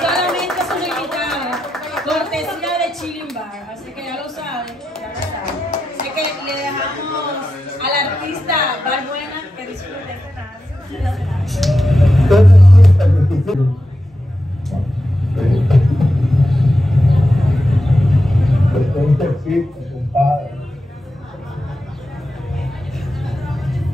Solamente son invitados, cortesía Chilling Bar, así que ya lo saben, ya lo saben. Así que le dejamos al artista Barbuena que disfrute.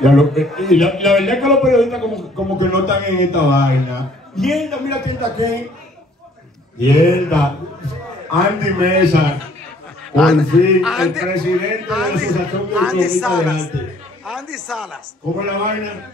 Ya lo- eh, y la, la verdad es que los periodistas como, como que no están en esta vaina. Mierda, mira quién está aquí. Mierda. Andy Mesa. Por fin, el Andy- presidente de la Asociación de Andy Periodistas de. Arte. Andy Salas. ¿Cómo es la vaina?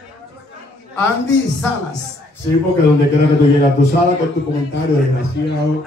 Andy Salas. Sí, porque donde quiera que tú llegas, tú sabes que es tu comentario, desgraciado.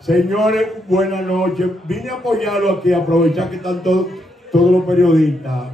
Señores, buenas noches. Vine a apoyarlo aquí, aprovechar que están todos, todos los periodistas.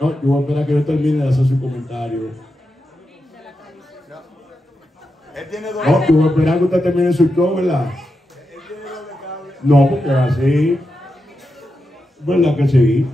No, yo voy a esperar que yo termine de hacer su comentario. No, yo voy a esperar que usted termine su show, ¿verdad? No, porque así. ¿Verdad que sí?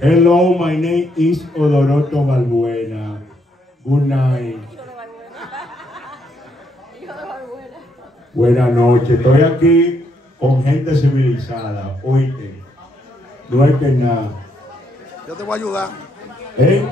Hello, my name is Odoroto Balbuena. Good night. Buenas noches. Estoy aquí con gente civilizada. Oíste. No hay que nada. Yo te voy a ayudar. ¿Eh?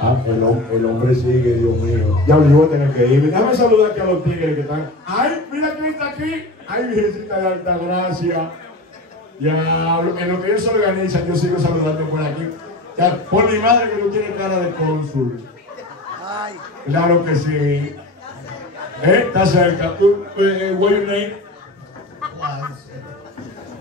Ah, el, el hombre sigue, Dios mío. Ya yo voy a tener que ir. Déjame saludar aquí a los tigres que están. ¡Ay, mira quién está aquí! ¡Ay, Virgencita de Alta Gracia! Ya, en lo que ellos se organizan, yo sigo saludando por aquí. Ya, por mi madre que no tiene cara de cónsul. Claro que sí. ¿Eh? Está cerca. ¿Tú, eh, eh, what's your name?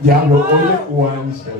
Diablo, oye, Juanse.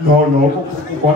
No, no.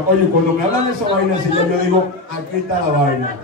Oye, cuando me hablan de esa vaina, así, yo digo, aquí está la vaina.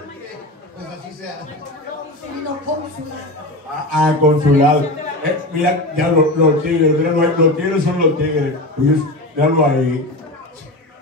Ah, ah, consulado. Eh, mira, ya los, los tigres, los, tigres son los tigres. Oye, míralo ahí.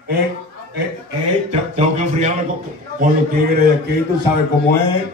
Eh, eh, eh, te- tengo que enfriarme con, con los tigres de aquí, tú sabes cómo es.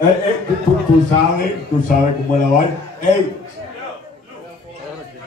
Eh, eh, tú, tú- tú sabes, tú sabes cómo es la vaina. Ey,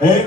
eh,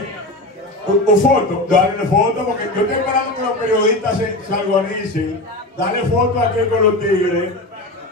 un, un foto, dale foto, porque yo estoy esperando que los periodistas se, se organicen. Dale foto aquí con los tigres,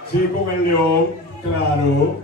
sí, con el león, claro.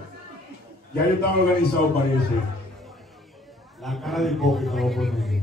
Ya yo estaba organizado, parece. La cara de hipócrita lo poner.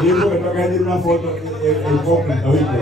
Sí, porque tengo que pedir una foto, el, el hipócrita, ¿oíste?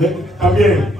Eh, También.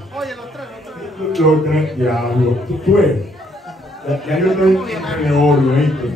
Los tres, diablo. Tú, tú ves. Ya, yo estoy entre oro, ¿oíste?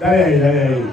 Dale ahí, dale ahí.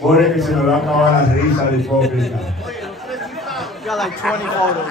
Pobre que se me va a acabar la risa de hipócrita. Got like 20 photos.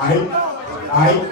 Ay, ay,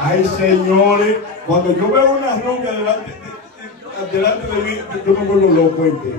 ay, señores, cuando yo veo una rubia delante de, delante de mí, yo me vuelvo loco, ¿oíste?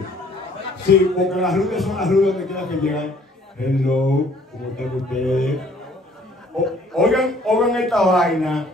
Sí, porque las rubias son las rubias donde quiera que llegan. Hello, ¿cómo están ustedes? Oigan, oigan esta vaina.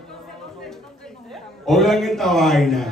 Oigan esta vaina.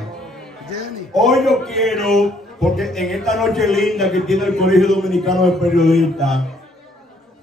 Hoy yo quiero, porque en esta noche linda que tiene el Colegio Dominicano de Periodistas,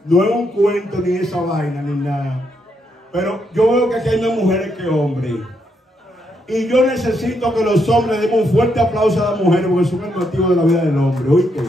no es un cuento ni esa vaina ni nada. Pero yo veo que aquí hay más mujeres que hombres. Y yo necesito que los hombres den un fuerte aplauso a las mujeres porque son el motivo de la vida del hombre. ¿Oíste?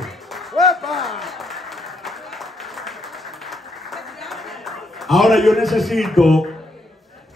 Ahora yo necesito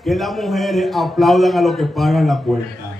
que las mujeres aplaudan a los que pagan la cuenta.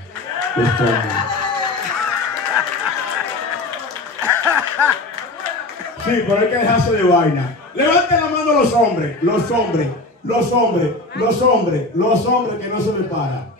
Sí, pero hay que dejarse de vaina. Levanten la mano los hombres, los hombres, los hombres, los hombres, los hombres que no se me paran.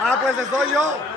Ah, pues soy yo.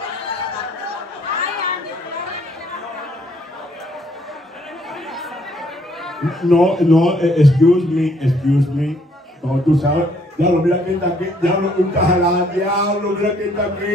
No, no, eh, excuse me, excuse me. No, tú sabes. Diablo, mira quién está aquí. Diablo, un cajalán. Diablo, mira quién está aquí.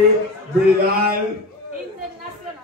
Vidal.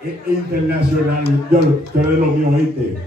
I- Internacional. Diablo, tú eres de lo mío, oíste.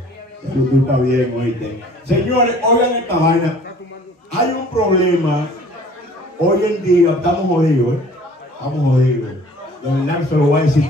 Diablo, tú estás bien, oíste. Señores, oigan esta vaina. Hay un problema. Hoy en día estamos jodidos, ¿eh? Estamos jodidos. De verdad se lo voy a decir.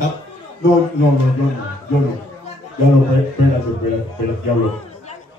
No, no, no, yo no. Yo no. Diablo, espérate, espérate, espérate, diablo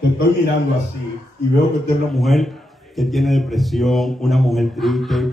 te estoy mirando así y veo que usted es una mujer que tiene depresión, una mujer triste.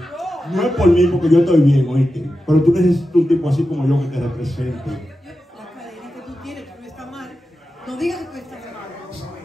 No es por mí porque yo estoy bien, oíste. Pero tú necesitas un tipo así como yo que te represente. La cadena que tú tienes, tú no estás mal. No digas que tú estás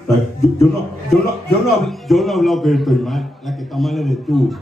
mal. Yo, yo no, yo, no, yo, no, yo no he hablado que yo estoy mal. La que está mal eres tú.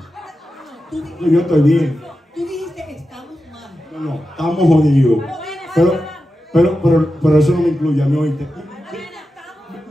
Yo, yo estoy bien. Tú dijiste estamos mal. No, no, estamos jodidos. Pero, pero, pero, pero eso no me incluye a mí, oíste.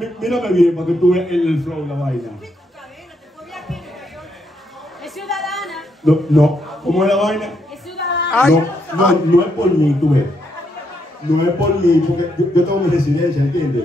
Mí- Mírame bien para que tú veas el, el flow, la vaina. Es ciudadana. No, no, ¿cómo es la vaina? Es ciudadana. No, no, no es por mí, tú ves. No es por mí, porque yo, yo tengo mi residencia, ¿entiendes?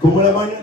¿Cómo es la vaina?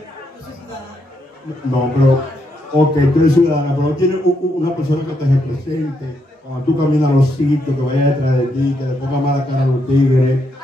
No, pero, ok, tú eres ciudadana, pero no tienes una persona que te represente. Cuando tú caminas a los sitios, que vaya detrás de ti, que le ponga mala cara a los tigres.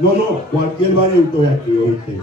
No, no, cualquier yo estoy aquí, oíste.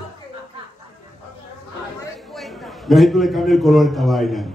Yo si tú le cambias el color a esta vaina.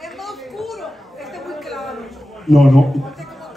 Es más oscuro. Este es muy claro. No, no,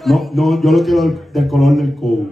no, no, yo lo quiero del, color del codo.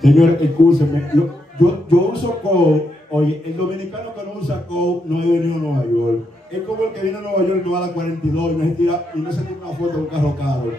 Señores, escúchenme, lo- yo, yo uso codo, oye, el dominicano que no usa codo no ha venido a Nueva York. Es como el que viene a Nueva York y no va a la 42 y no se tira, y no se tira una foto de un carro caro.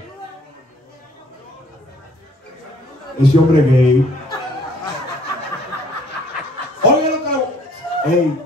Ese hombre gay. Oye lo que. Ey,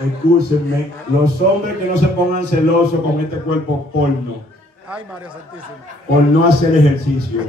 escúchenme, los hombres que no se pongan celosos con este cuerpo porno Ay, María Santísima. por no hacer ejercicio.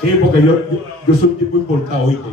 Sí, porque yo, yo, yo soy un tipo importado, oíste.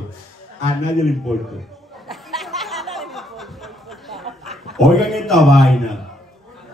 A nadie le importa. Oigan esta vaina.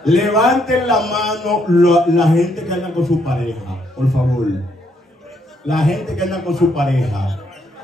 Levanten la mano lo- la gente que anda con su pareja, por favor. La gente que anda con su pareja.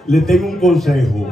Le tengo un consejo.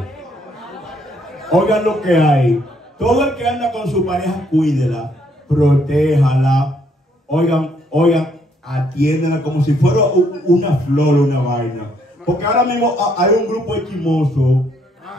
Oigan lo que hay. Todo el que anda con su pareja, cuídela, protéjala. Oigan, oigan, atiéndela como si fuera una flor, una vaina. Porque ahora mismo ha- hay un grupo equimoso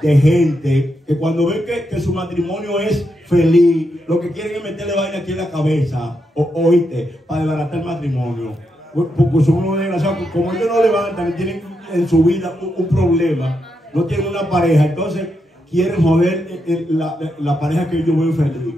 de gente que cuando ven que, que su matrimonio es feliz, lo que quieren es meterle vaina aquí en la cabeza, o, oíste, para desbaratar el matrimonio. Pues, Porque son unos desgraciados, como ellos no levantan, tienen en su vida un, problema, no tienen una pareja, entonces quieren joder eh, eh, la, la- pareja que ellos ven feliz.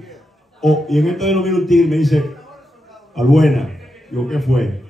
O- y en esto de no y me dice, Albuena, digo, ¿qué fue?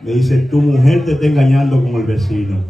Me dice, tu mujer te está engañando con el vecino.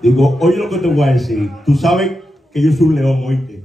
Digo, oye lo que te voy a decir. Tú sabes que yo soy un león, oíste.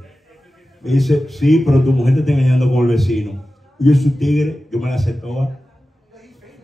Me dice, sí, pero tu mujer te está engañando con el vecino. Yo soy un tigre, yo me la sé toda.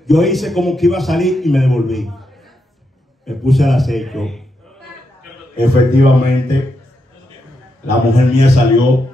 Yo hice como que iba a salir y me devolví. Me puse al acecho. Efectivamente, la mujer mía salió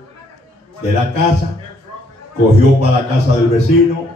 de la casa, cogió para la casa del vecino,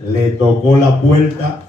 le tocó la puerta,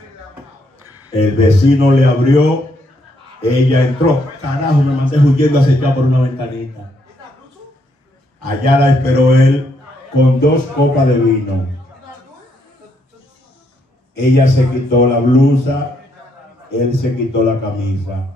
el vecino le abrió, ella entró. Carajo, me mandé huyendo acechado por una ventanita. Allá la esperó él con dos copas de vino. Ella se quitó la blusa, él se quitó la camisa.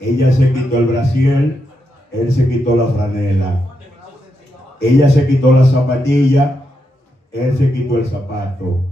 Ella se quitó el brasier, él se quitó la franela. Ella se quitó la zapatilla, él se quitó el zapato.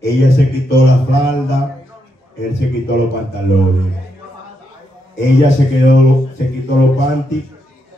Ella se quitó la falda, él se quitó los pantalones. Ella se, quedó, se quitó los panties,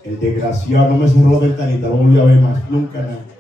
el desgraciado no me cerró ventanita, no volvió a ver más, nunca nada.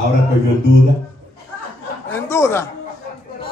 Ahora estoy yo en duda. En duda.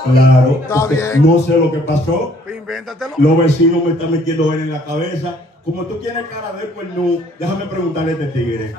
Claro, Está bien. no sé lo que pasó. Invéntatelo. Los vecinos me están metiendo en la cabeza. Como tú tienes cara de pues no, déjame preguntarle a este tigre.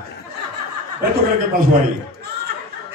¿Esto crees que pasó ahí?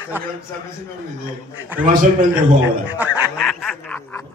Señor, a mí se me olvidó. Te va a sorprender joda.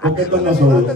¿Por qué estás solo?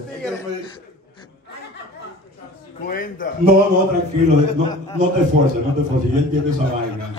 Cuenta. No, no, tranquilo. No, no te esfuerces, no te esfuerces. Yo entiendo esa vaina.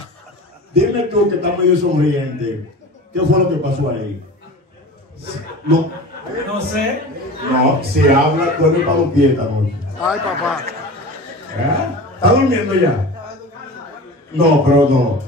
Dime tú que estás medio sonriente. ¿Qué fue lo que pasó ahí? No, No sé. no, si habla, duerme para los pies esta noche. Ay, papá. ¿Eh? ¿Está durmiendo ya? No, pero no.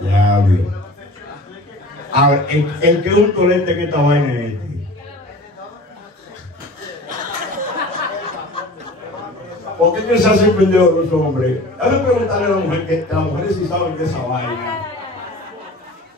Diablo. A ver, el, el que es un tolete en esta vaina es este. ¿Por qué que se hace pendejo los hombres? Que preguntarle a la mujer que, que las mujeres sí saben de esa vaina.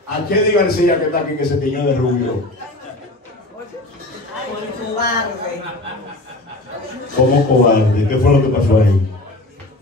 ¿A qué diga García que está aquí que se tiñó de rubio? Por cobarde. ¿Cómo cobarde? ¿Qué fue lo que pasó ahí?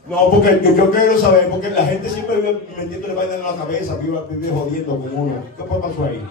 No, porque yo, yo quiero saber, porque la gente siempre vive metiéndole vaina en la cabeza, vive, vive jodiendo con uno. ¿Qué pasó ahí?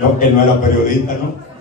No, él no era periodista, ¿no?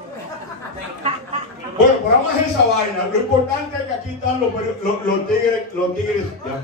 Bueno, pero vamos hacer esa vaina. Lo importante es que aquí están los, los, los tigres, los tigres. Ya,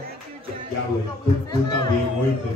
ya, güey, tú, tú bien, oíste.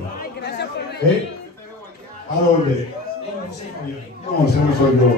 ¿Eh? ¿A dónde? No, ese no soy yo.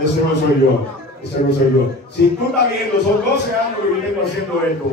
Ese no soy yo. Ese no soy yo. Si tú estás viendo, son 12 años que vengo haciendo esto.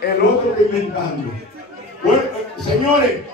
El otro está inventando. Bueno, eh, señores,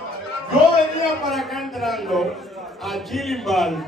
yo venía para acá entrando a Chilimbal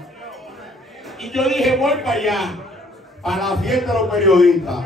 y yo dije, voy para allá, para la fiesta de los periodistas.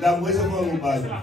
La mujer se fue a un baño.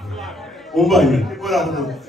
¿Un baño?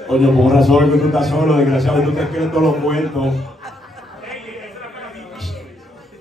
Oye, por razón que tú estás solo, desgraciado, tú te quieres todos los cuentos.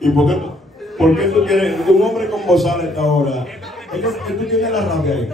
¿Y por qué, tú- por qué tú tienes un hombre con bozal a esta hora? ¿Es que, que tú tienes la rabia ahí?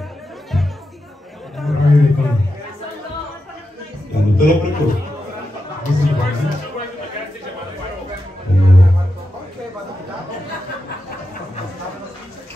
Cuando usted lo precoz.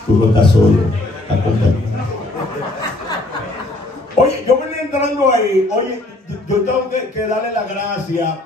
Tú no estás solo. Oye, yo venía entrando ahí, oye, yo tengo que, darle la gracia.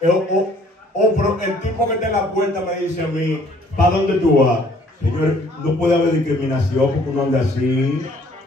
eh, O, o el tipo que está en la puerta me dice a mí, ¿para dónde tú vas? Señor, no puede haber discriminación porque uno anda así,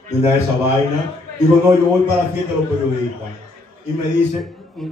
ni de esa vaina. Digo, no, yo voy para la fiesta de los periodistas. Y me dice, "Mm,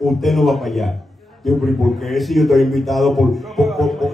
usted no va para allá. Digo, pero ¿y por qué? Si yo estoy invitado por, por, por-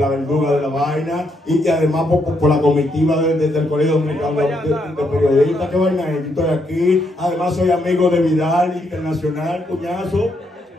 por- la verduga de la vaina y, y además por, por- por la comitiva de- de- del Colegio Dominicano de, de- Periodistas. ¿Qué vaina es? Yo estoy aquí. Además soy amigo de Vidal Internacional, cuñazo.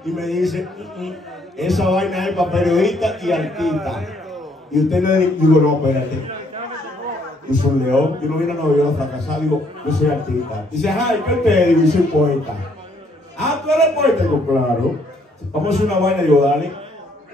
Y me dice, "Mm, mm, esa vaina es para periodistas y artistas. Y usted le digo, no, espérate. Yo soy un león, yo no vine a Nueva York a fracasar, digo, yo soy artista. Dice, ay, ¿qué te digo? Yo soy poeta. Ah, tú eres poeta, digo, claro. Vamos a hacer una vaina, digo, dale.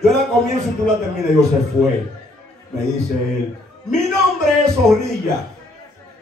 Yo la comienzo y tú la terminas, digo, se fue. Me dice él, mi nombre es Zorrilla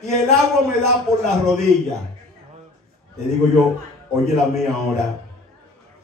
y el agua me da por las rodillas. Le digo yo, oye la mía ahora.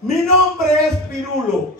Mi nombre es Pirulo.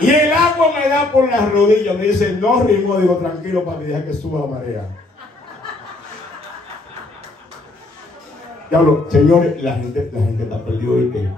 Y el agua me da por las rodillas. Me dice, no ritmo. Digo, tranquilo, papi, deja que suba la marea. Diablo, señores, la gente, la gente está perdida ¿oíste?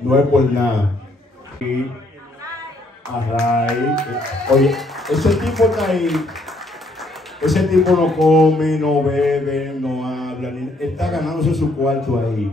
No es por nada. Y oye, ese tipo está ahí. Ese tipo no come, no bebe, no habla. Ni, está ganándose su cuarto ahí.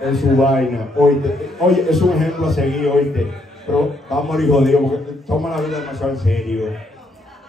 En su vaina. Oye, es un ejemplo a seguir, oíste. Pero vamos a jodido porque toma la vida demasiado en serio.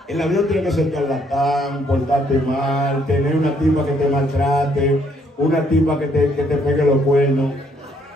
En la vida tiene que ser charlatán, portarte mal, tener una tipa que te maltrate, una tipa que te, que te pegue los cuernos.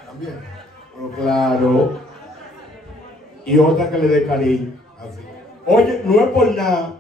También. Pero claro. Y otra que le dé cariño. Oye, no es por nada.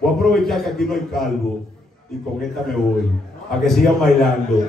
Voy a aprovechar que aquí no hay calvo. Y con esta me voy. A que sigan bailando.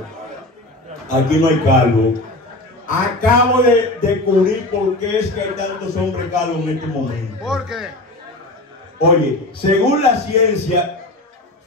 Aquí no hay calvo. Acabo de descubrir por qué es que hay tantos hombres calvos en este momento. ¿Por qué? Oye, según la ciencia,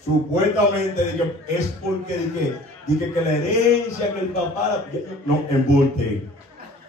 supuestamente es porque de que, de que, la herencia, que el papá, no, embuste.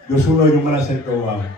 Yo soy uno y no me la toda.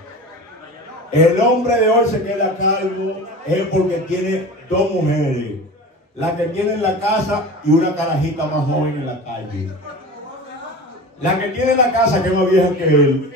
El hombre de hoy se queda calvo es porque tiene dos mujeres. La que tiene en la casa y una carajita más joven en la calle. La que tiene en la casa que es más vieja que él.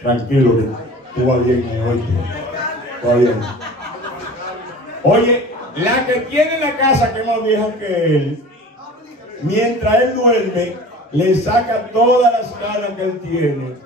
Tranquilo, tú vas bien, oye. Está bien. Oye, la que tiene en la casa que es más vieja que él, mientras él duerme, le saca todas las canas que él tiene.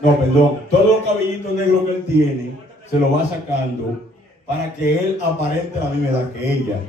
No, perdón, todos los cabellitos negros que él tiene, se lo va sacando para que él aparente la misma edad que ella.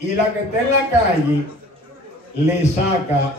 Y la que está en la calle, le saca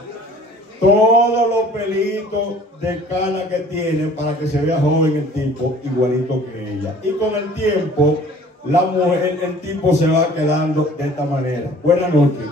todos los pelitos de cana que tiene para que se vea joven el tipo, igualito que ella. Y con el tiempo, la mujer, el tipo se va quedando de esta manera. Buenas noches.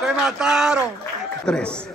¡Te mataron! Tres.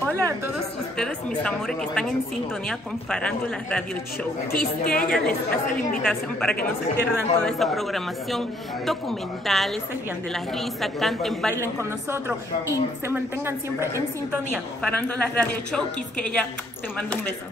Hola a todos ustedes, mis amores, que están en sintonía con Farándula Radio Show. Quisqueya les hace la invitación para que no se pierdan toda esta programación documentales, se rían de la risa, canten, bailen con nosotros y se mantengan siempre en sintonía. Farándula Radio Show, Quisqueya, te mando un beso.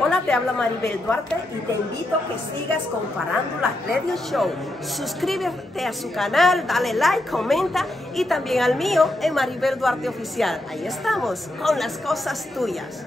Hola, te habla Maribel Duarte y te invito a que sigas con Farándula Radio Show. Suscríbete a su canal, dale like, comenta y también al mío en Maribel Duarte Oficial. Ahí estamos con las cosas tuyas.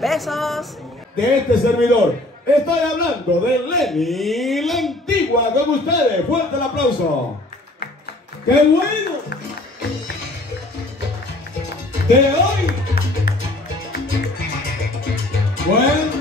Besos. de este servidor. Estoy hablando de Lenny la Antigua con ustedes. Fuerte el aplauso. ¡Qué bueno! De hoy. Bueno.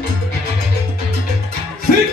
Sí.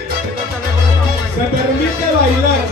Se permite bailar.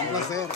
Un placer.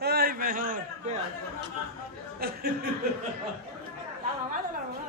Ay, mejor. La mamá de la mamá.